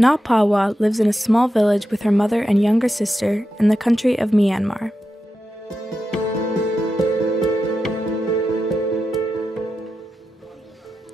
Naw Paw Wah lives in a small village with her mother and younger sister in the country of Myanmar.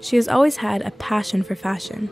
She has always had a passion for fashion.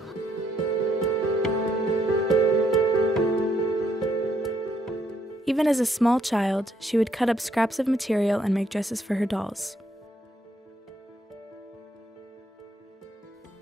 Even as a small child, she would cut up scraps of material and make dresses for her dolls.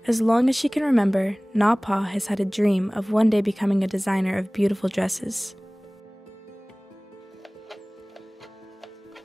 As long as she can remember, Naw Paw has had a dream of one day becoming a designer of beautiful dresses.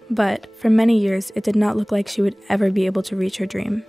But for many years, it did not look like she would ever be able to reach her dream.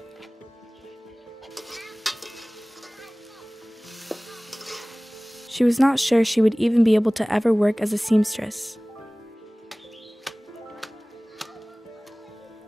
She was not sure she would even be able to ever work as a seamstress.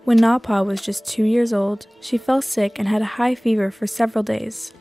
When Naw Paw was just two years old, she fell sick and had a high fever for several days.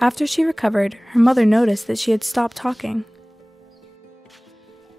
After she recovered, her mother noticed that she had stopped talking.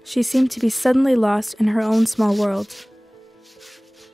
She seemed to be suddenly lost in her own small world.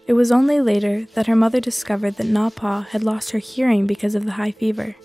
It was only later that her mother discovered that Naw Paw had lost her hearing because of the high fever.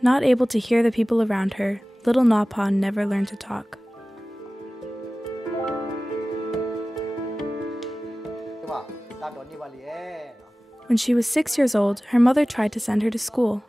Not able to hear the people around her, little Naw Paw never learned to talk. When she was six years old, her mother tried to send her to school.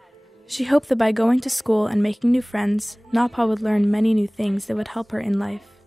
She hoped that by going to school and making new friends, Naw Paw would learn many new things that would help her in life.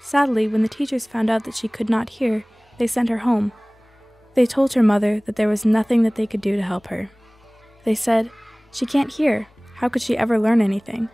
Sadly, when the teachers found out that she could not hear, they sent her home. They told her mother that there was nothing that they could do to help her. They said, She can't hear. How could she ever learn anything?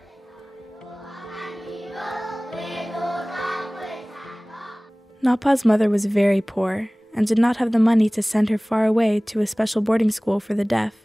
Naw Paw's mother was very poor and did not have the money to send her far away to a special boarding school for the deaf.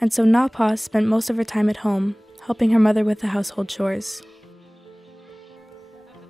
And so Naw Paw spent most of her time at home, helping her mother with the household chores.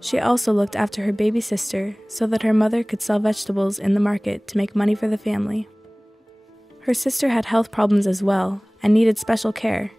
She also looked after her baby sister so that her mother could sell vegetables in the market to make money for the family. Her sister had health problems as well and needed special care.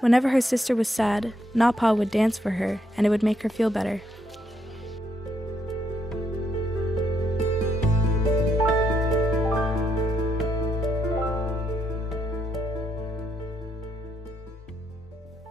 Whenever her sister was sad, Naw Paw would dance for her and it would make her feel better.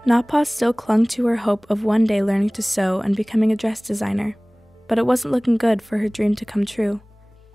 Naw Paw still clung to her hope of one day learning to sew and becoming a dress designer, but it wasn't looking good for her dream to come true.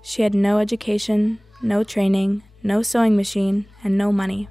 She had no education, no training, no sewing machine, and no money.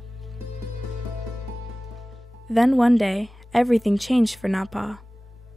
Then one day, everything changed for Naw Paw.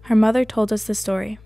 Her mother told us the story.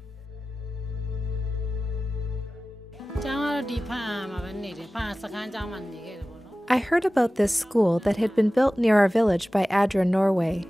I heard about this school that had been built near our village by ADRA Norway.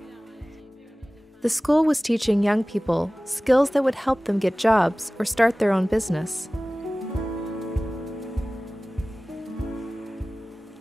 The school was teaching young people skills that would help them get jobs or start their own business.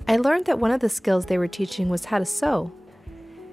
I learned that one of the skills they were teaching was how to sew.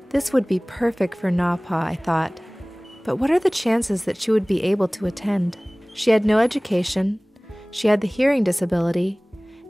This would be perfect for Naw Paw, I thought. But what are the chances that she would be able to attend? She had no education, she had the hearing disability,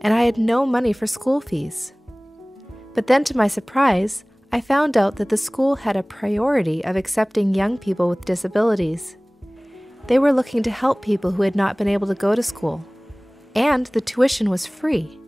and I had no money for school fees. But then, to my surprise, I found out that the school had a priority of accepting young people with disabilities. They were looking to help people who had not been able to go to school, and the tuition was free.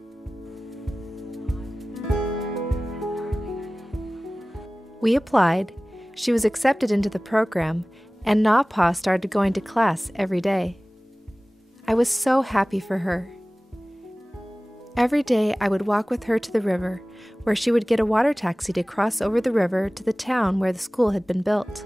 We applied, she was accepted into the program, and Naw Paw started going to class every day. I was so happy for her. Every day I would walk with her to the river, where she would get a water taxi to cross over the river to the town where the school had been built.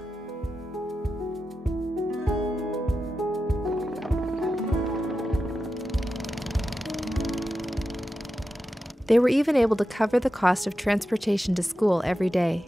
They were even able to cover the cost of transportation to school every day.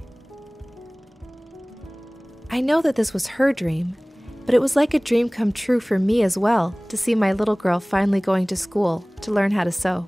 I know that this was her dream, but it was like a dream come true for me as well to see my little girl finally going to school to learn how to sew.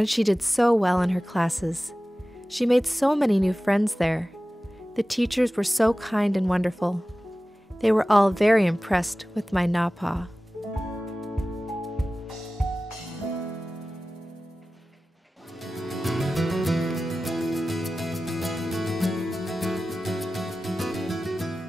And she did so well in her classes. She made so many new friends there. The teachers were so kind and wonderful. They were all very impressed with my Naw Paw.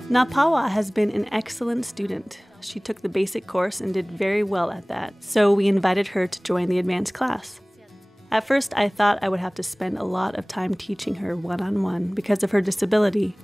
Na Pawa has been an excellent student. She took the basic course and did very well at that, so we invited her to join the advanced class. At first, I thought I would have to spend a lot of time teaching her one on one because of her disability,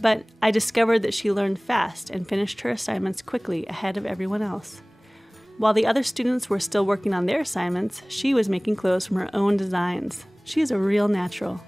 but I discovered that she learned fast and finished her assignments quickly ahead of everyone else. While the other students were still working on their assignments, she was making clothes from her own designs. She is a real natural.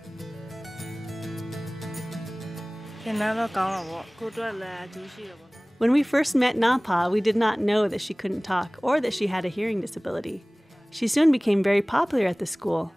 When we first met Naw Paw, we did not know that she couldn't talk or that she had a hearing disability. She soon became very popular at the school.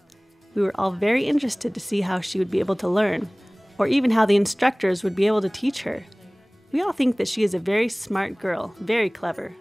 We were all very interested to see how she would be able to learn, or even how the instructors would be able to teach her. We all think that she is a very smart girl, very clever.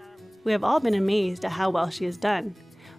We have all been amazed at how well she has done.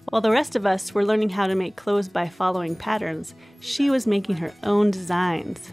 While the rest of us were learning how to make clothes by following patterns, she was making her own designs.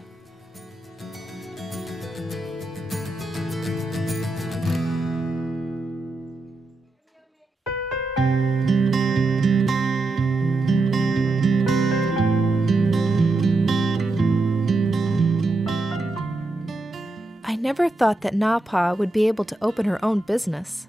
Never thought that Naw Paw would be able to open her own business.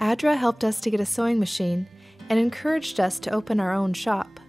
ADRA helped us to get a sewing machine and encouraged us to open our own shop.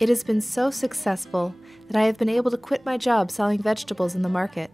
It has been so successful that I have been able to quit my job selling vegetables in the market.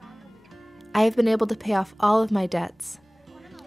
I have been able to pay off all of my debts.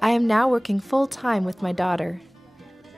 I am now working full time with my daughter.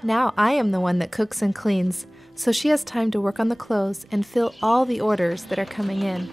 Now I am the one that cooks and cleans, so she has time to work on the clothes and fill all the orders that are coming in.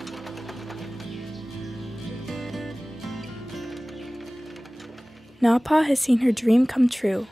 Naw Paw has seen her dream come true.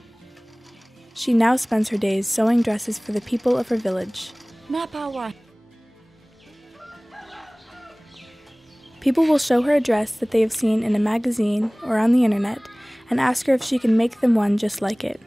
She now spends her days sewing dresses for the people of her village. Naw Paw People will show her a dress that they have seen in a magazine or on the internet and ask her if she can make them one just like it.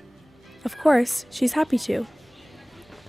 Of course, she's happy to.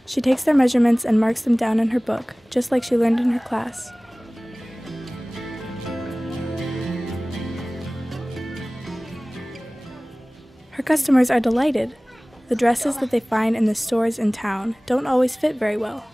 She takes their measurements and marks them down in her book, just like she learned in her class. Customers are delighted. The dresses that they find in the stores in town don't always fit very well,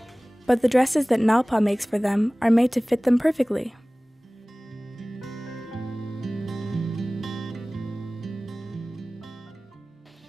but the dresses that Naw Paw makes for them are made to fit them perfectly.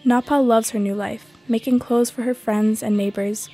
Naw Paw loves her new life, making clothes for her friends and neighbors,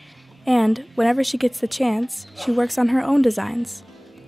and whenever she gets the chance, she works on her own designs.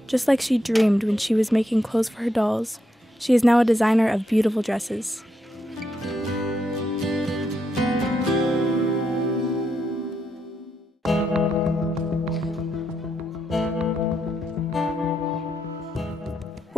Just like she dreamed when she was making clothes for her dolls, she is now a designer of beautiful dresses.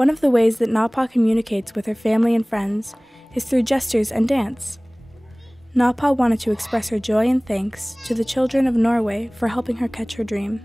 One of the ways that Naw Paw communicates with her family and friends is through gestures and dance. Naw Paw wanted to express her joy and thanks to the children of Norway for helping her catch her dream.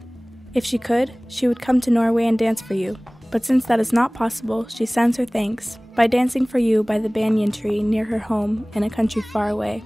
If she could, she would come to Norway and dance for you, but since that is not possible, she sends her thanks by dancing for you by the banyan tree near her home in a country far away,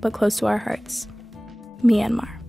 but close to our hearts Myanmar.